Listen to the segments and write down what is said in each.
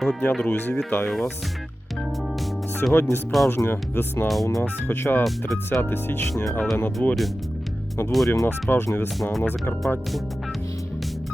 Доброго дня, друзі, вітаю вас. Сьогодні справжня весна у нас, хоча 30 січня, але на дворі, на дворі в нас справжня весна на Закарпатті.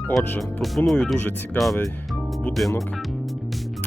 Отже, пропоную дуже цікавий будинок,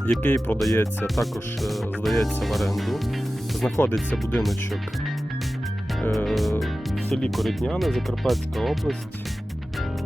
який продається, також е, здається в оренду. Знаходиться будиночок е, в селі Коритняне, Закарпатська область,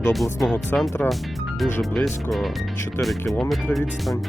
до обласного центра дуже близько 4 кілометри відстань.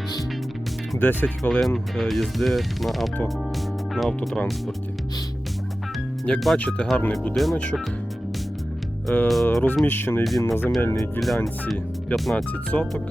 10 хвилин е, їзди на, авто, на автотранспорті. Як бачите, гарний будиночок. Е, Розміщений він на земельній ділянці 15 соток,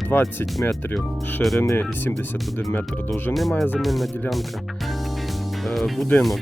20 метрів ширини і 71 метр довжини має земельна ділянка. Е, Будинок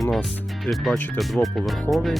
у нас, як бачите, двоповерховий,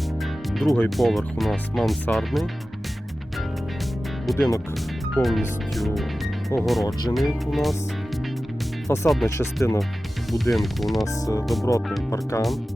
другий поверх у нас мансардний. Будинок повністю огороджений у нас. Фасадна частина будинку у нас е, добротний паркан.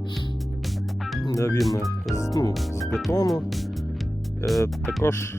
Е, Він з, ну, з бетону. Е, Також,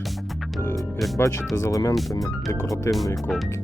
як бачите, з елементами декоративної ковки.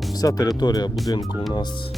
Вся територія будинку у нас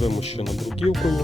вимощена бруківкою.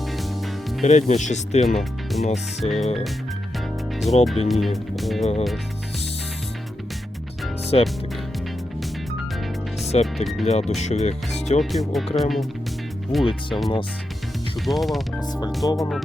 Передня частина у нас зроблені септик септик для дощових стьоків окремо. Вулиця у нас чудова, асфальтована,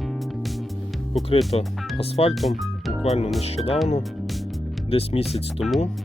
покрита асфальтом буквально нещодавно, десь місяць тому.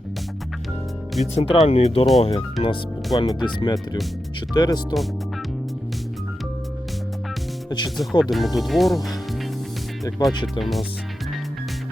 Від центральної дороги у нас буквально десь метрів 400. Значить, Заходимо до двору. Як бачите, у нас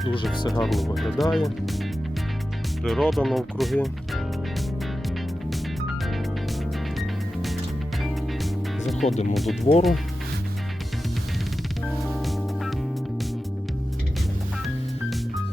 дуже все гарно виглядає. Природа навкруги. Заходимо до двору.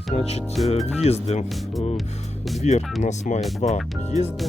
Значить, е, в'їзди. Е, в Двір у нас має два в'їзди.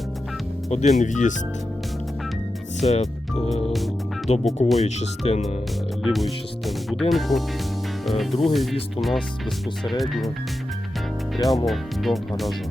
Один в'їзд це е, до бокової частини лівої частини будинку. Е, Другий в'їзд у нас безпосередньо прямо до гаража.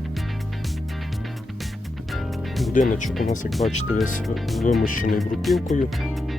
Будиночок у нас, як бачите, весь вимощений бруківкою.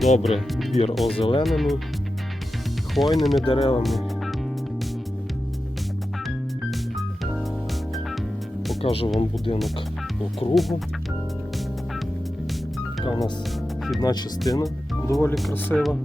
Добре, двір озеленений, хвойними деревами. Покажу вам будинок по кругу. Така у нас вхідна частина доволі красива.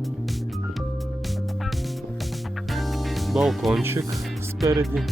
Балкончик спереді.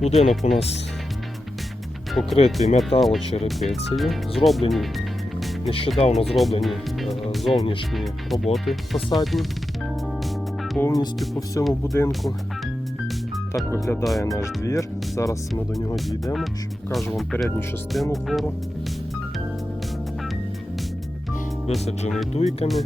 Будинок у нас покритий металочерепицею. Зроблені, нещодавно зроблені е, зовнішні роботи фасадні повністю по всьому будинку. Так виглядає наш двір. Зараз ми до нього дійдемо, покажу вам передню частину двору. Висаджений туйками.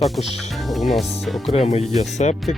Також у нас окремий є септик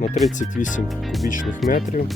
на 38 кубічних метрів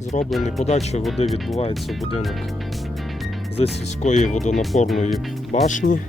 зроблений. Подача води відбувається в будинок з сільської водонапорної башні.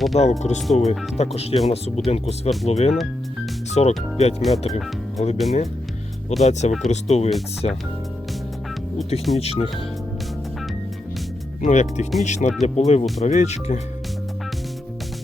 Вода використовує, також є в нас у будинку свердловина 45 метрів глибини. Вода ця використовується у технічних, ну як технічна для поливу травички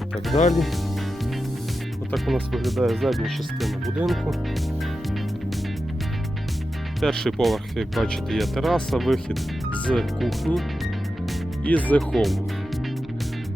і так далі. Отак у нас виглядає задня частина будинку. Перший поверх, як бачите, є тераса, вихід з кухні і з холу.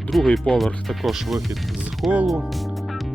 Другий поверх також вихід з холу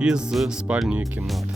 і з спальної кімнати.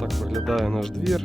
Так виглядає наш двір.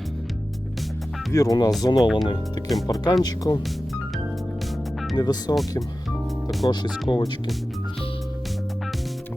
Двір у нас зонований таким парканчиком невисоким, також із ковочки.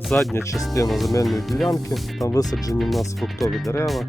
Задня частина земельної ділянки, там висаджені в нас фруктові дерева,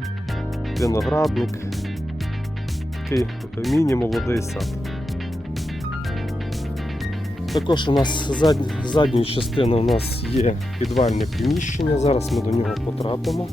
виноградник, такий міні-молодий сад. Також у нас з задні- з задньої частини у нас є підвальне приміщення, зараз ми до нього потрапимо.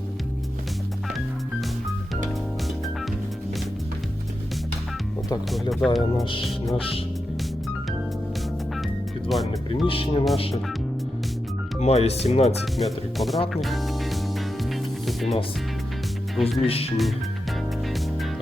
Отак виглядає наш, наш підвальне приміщення наше. Має 17 метрів квадратних. Тут у нас розміщені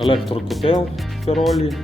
електрокотел феролі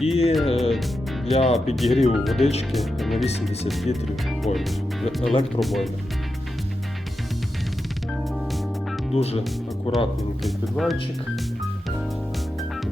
і е, для підігріву водички на 80 літрів бойлер, електробойлер. Дуже акуратненький підвальчик.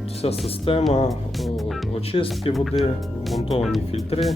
Вся система очистки води, вмонтовані фільтри,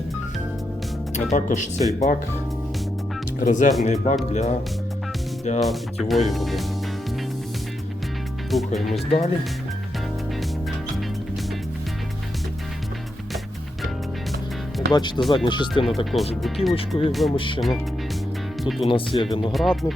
а також цей бак, резервний бак для, для питьової води. Рухаємось далі. Бачите, задня частина також бутілочкою вимощена. Тут у нас є виноградник.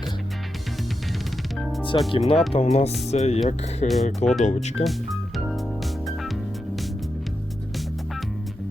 Ця кімната у нас це як е, кладовочка.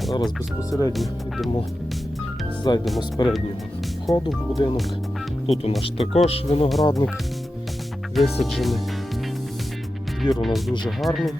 Зараз безпосередньо йдемо, зайдемо з переднього входу в будинок. Тут у нас також виноградник висаджений. Двір у нас дуже гарний.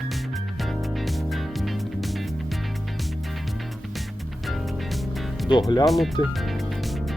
Доглянути.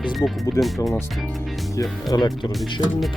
З боку будинку у нас тут є електролічильник.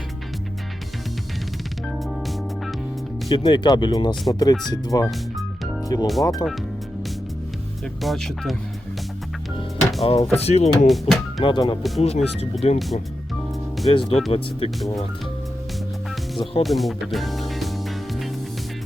Вхідний кабель у нас на 32 кВт, як бачите. А в цілому надана потужність у будинку десь до 20 кВт. Заходимо в будинок.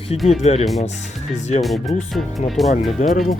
Вхідні двері у нас з євробрусу, натуральне дерево.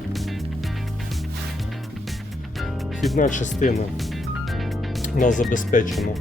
Вхідна частина у нас забезпечена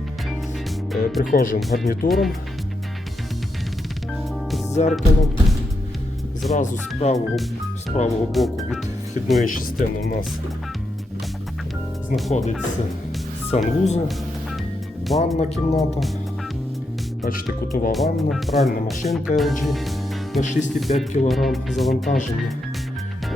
е, прихожим гарнітуром з зеркалом. Зразу з правого, з правого боку від вхідної частини у нас знаходиться санвузол, ванна кімната. Бачите, кутова ванна, пральна машинка LG на 6,5 кг завантаження,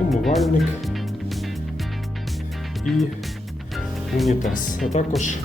умивальник і унітаз. А також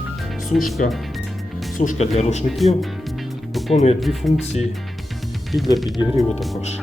сушка, сушка для рушників виконує дві функції і для підігріву також.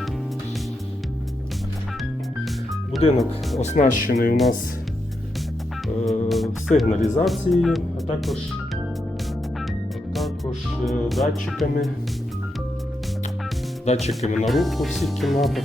Будинок оснащений у нас сигналізацією, а також, а також е, датчиками, датчиками на рух у всіх кімнатах.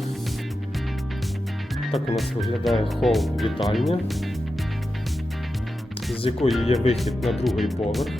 Так у нас виглядає хол вітальня, з якої є вихід на другий поверх.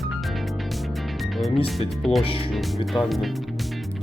Е, Містить площу вітальні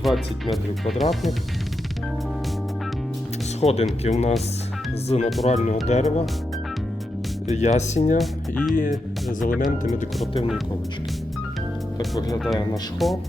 20 метрів квадратних. Сходинки у нас з натурального дерева, ясеня і з елементами декоративної колочки. Так виглядає наш хол.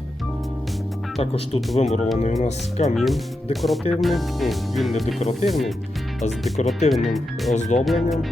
Також тут вимурований у нас камін декоративний. Ну, він не декоративний, а з декоративним оздобленням.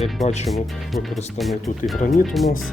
Як бачимо, використаний тут і граніт у нас.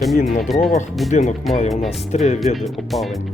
Камін на дровах. Будинок має у нас три види опалення.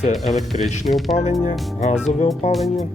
Це електричне опалення, газове опалення.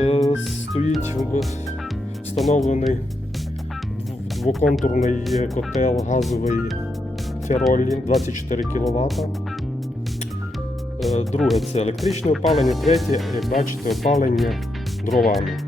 Е, Стоїть встановлений двоконтурний котел газовий Феролі 24 кВт. Друге це електричне опалення, третє, як бачите, опалення дровами.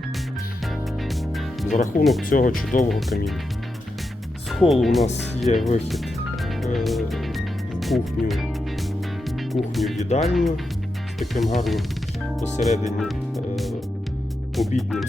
За рахунок цього чудового каміння. З холу у нас є вихід е, в кухню, кухню їдальню з таким гарним посередині е, обіднім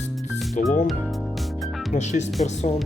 столом на 6 персон.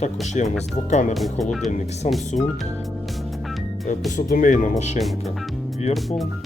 Також є у нас двокамерний холодильник Samsung, е, посудомийна машинка Whirlpool.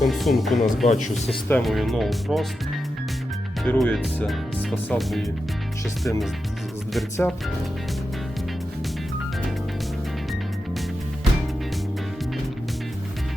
Samsung у нас бачу з системою No Frost. Керується з фасадної частини з дверцят.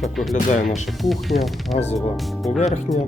Так виглядає наша кухня, газова поверхня,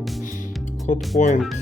хотпойнт,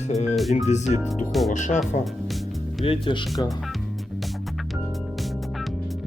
індезит, духова шафа, витяжка.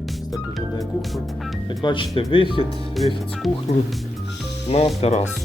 Ось Так виглядає кухня. Як бачите, вихід, вихід з кухні на терасу,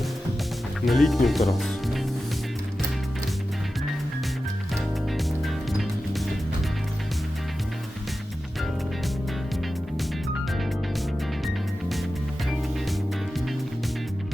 на літню терасу.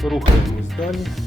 Рухаємось далі.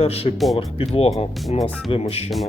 Перший поверх підлога у нас вимощена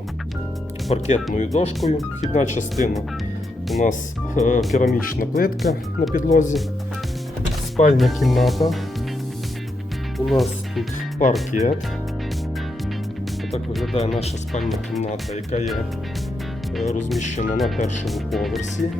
паркетною дошкою. Вхідна частина у нас е, керамічна плитка на підлозі, спальня кімната. У нас тут паркет. Отак виглядає наша спальня кімната, яка є е, розміщена на першому поверсі.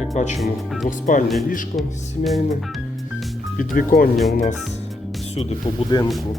Як бачимо, двохспальне ліжко сімейне. Підвіконня у нас всюди по будинку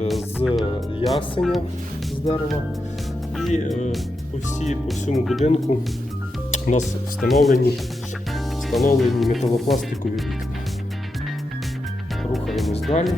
е, з ясеня з дерева. І е, по, всій, по всьому будинку у нас встановлені, встановлені металопластикові вікна. Рухаємось далі.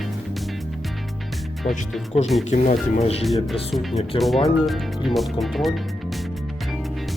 Бачите, в кожній кімнаті майже є присутнє керування, клімат-контроль.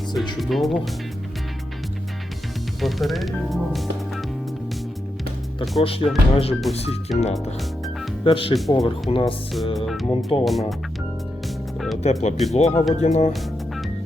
Це чудово. Батареї також є майже по всіх кімнатах. Перший поверх у нас е, вмонтована е, тепла підлога водяна.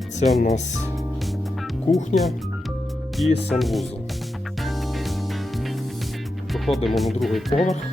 Це у нас кухня і санвузол. Проходимо на другий поверх.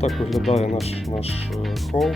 Так виглядає наш, наш е, хол,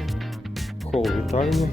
хол вітальня.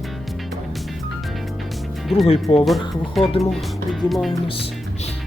Другий поверх виходимо, піднімаємось.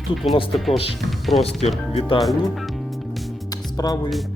Тут у нас також простір вітальні правої,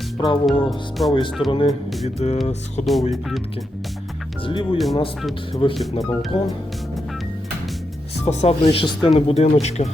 з правого, з правої сторони від е, сходової клітки. З лівої у нас тут вихід на балкон з фасадної частини будиночка.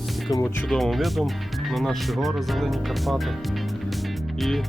З таким чудовим видом на наші гори зелені Карпати. І е,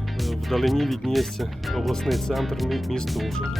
вдалині відніється обласний центр міста Ужгород.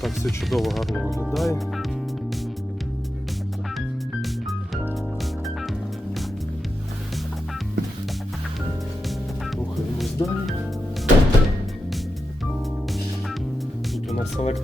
Так все чудово гарно виглядає.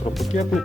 Електропакетник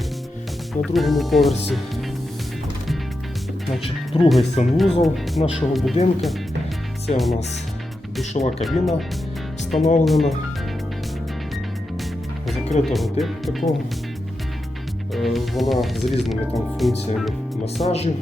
на другому поверсі. Значить, другий санвузол нашого будинку. Це у нас душова кабіна встановлена. Закритого типу такого. Е, Вона з різними там функціями масажів.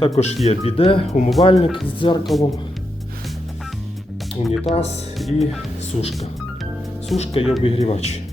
Також є біде, умивальник з дзеркалом, унітаз і сушка. Сушка і обігрівач.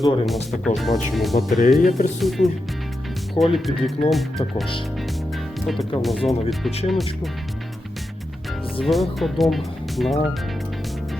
Коридорі у нас також бачимо батареї є присутні. В холі під вікном також. Ось така в нас зона відпочиночку з виходом на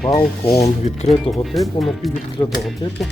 балкон відкритого типу, напіввідкритого типу.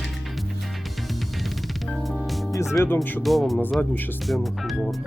І з видом чудовим на задню частину двору.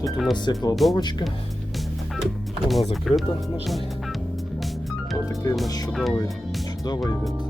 Тут у нас є кладовочка, вона закрита, на жаль. Ось такий у нас чудовий, чудовий вид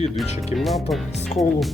Слідуюча кімната з холу.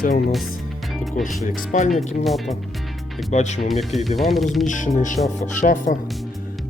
Це у нас також як спальня кімната. Як бачимо, м'який диван розміщений, шафа, шафа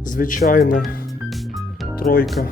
звичайна, тройка.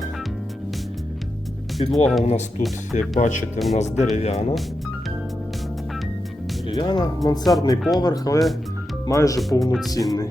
Підлога у нас тут, як бачите, у нас дерев'яна. Дерев'яна, мансардний поверх, але майже повноцінний.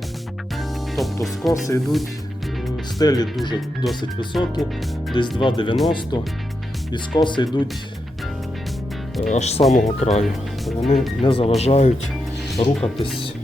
Тобто скоси йдуть, е, стелі дуже досить високі, десь 2,90 і скоси йдуть е, аж з самого краю. Вони не заважають рухатись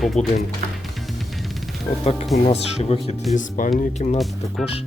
по будинку. Отак у нас ще вихід із спальної кімнати також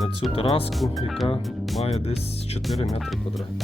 на цю тераску, яка має десь 4 метри квадратні.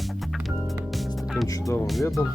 З таким чудовим видом.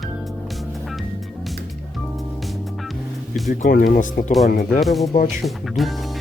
Підвіконня у нас натуральне дерево бачу, дуб.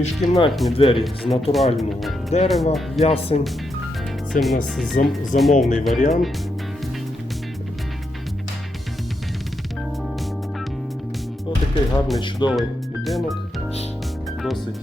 Міжкімнатні двері з натурального дерева, ясень. Це в нас замовний варіант. Ось такий гарний чудовий будинок, досить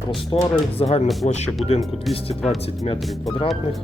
просторий. Загальна площа будинку 220 метрів квадратних,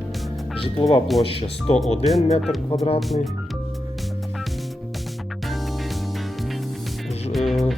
житлова площа 101 метр квадратний.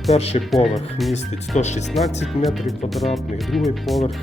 Перший поверх містить 116 метрів квадратних, другий поверх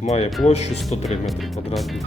має площу 103 метри квадратні.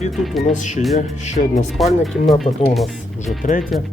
І тут у нас ще є ще одна спальня кімната, то у нас вже третя.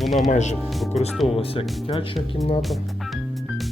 Вона майже використовувалася як дитяча кімната.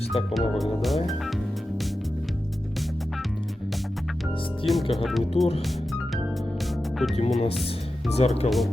Ось так вона виглядає. Стінка, гарнітур. Потім у нас дзеркало.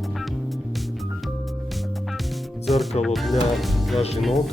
Дзеркало для, для жінок,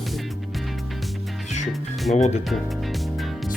наводити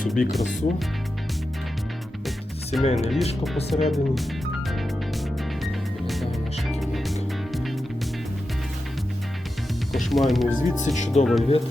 собі красу. Сімейне ліжко посередині. Кошмарний. Звідси чудовий вид.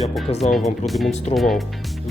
Я показав вам, продемонстрував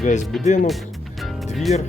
весь будинок, двір.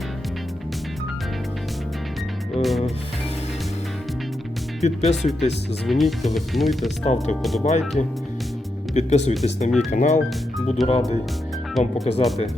Е, Підписуйтесь, дзвоніть, телефонуйте, ставте вподобайки, підписуйтесь на мій канал, буду радий вам показати,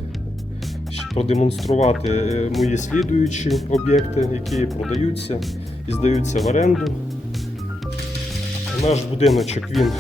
продемонструвати е, мої слідуючі об'єкти, які продаються і здаються в оренду. Наш будиночок, він,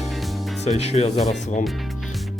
цей, що я зараз вам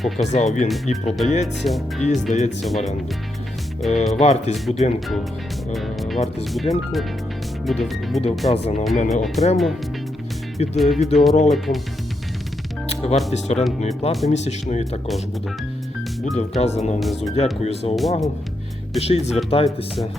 показав, він і продається, і здається в оренду. Е, Вартість будинку, е, вартість будинку буде, буде вказана у мене окремо під е, відеороликом. Вартість орендної плати місячної також буде, буде вказана внизу. Дякую за увагу. Пишіть, звертайтеся.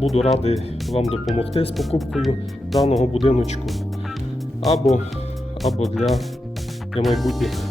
Буду радий вам допомогти з покупкою даного будиночку або, або для, для майбутніх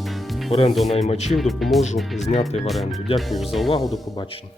орендонаймачів допоможу зняти в оренду. Дякую за увагу, до побачення.